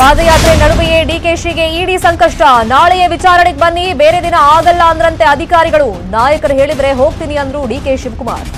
ಪಾದಯಾತ್ರೆ ನಡುವೆಯೇ ಡಿಕೆಶಿಗೆ ಇಡಿ ಸಂಕಷ್ಟ. ನಾಳೆಯೇ ವಿಚಾರಣೆಗೆ ಬನ್ನಿ. ಬೇರೆ ದಿನ ಆಗಲ್ಲ ಅಂದ್ರಂತೆ ಅಧಿಕಾರಿಗಳು. ನಾಯಕರು ಹೇಳಿದ್ರೆ ಹೋಗ್ತೀನಿ ಅಂದ್ರು ಡಿಕೆ ಶಿವಕುಮಾರ್.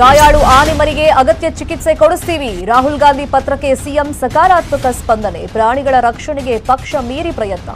ಗಾಯಾಳು ಆನೆಮರಿಗೆ ಅಗತ್ಯ ಚಿಕಿತ್ಸೆ ಕೊಡಿಸ್ತೀವಿ. ರಾಹುಲ್ ಗಾಂಧಿ ಪತ್ರಕ್ಕೆ ಸಿಎಂ ಸಕಾರಾತ್ಮಕ ಸ್ಪಂದನೆ. ಪ್ರಾಣಿಗಳ ರಕ್ಷಣೆಗೆ ಪಕ್ಷ ಮೀರಿ ಪ್ರಯತ್ನ.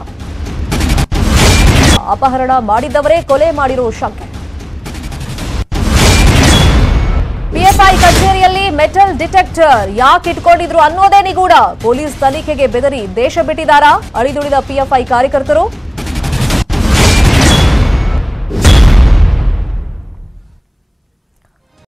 ಅಪಹರಣ ಮಾಡಿದ್ದವರೇ ಕೊಲೆ ಮಾಡಿರೋ ಶಂಕೆ. ಮೆಟಲ್ ಡಿಟೆಕ್ಟರ್ ಯಾಕೆ ಇಟ್ಕೊಂಡಿದ್ರು ಅನ್ನೋದೇ ನಿಗೂಢ. ಪೊಲೀಸ್ ತನಿಖೆಗೆ ಬೆದರಿ ದೇಶ ಬಿಟ್ಟಿದ್ದಾರಾ ಅಳಿದುಳಿದ ಪಿಎಫ್ಐ ಕಾರ್ಯಕರ್ತರು?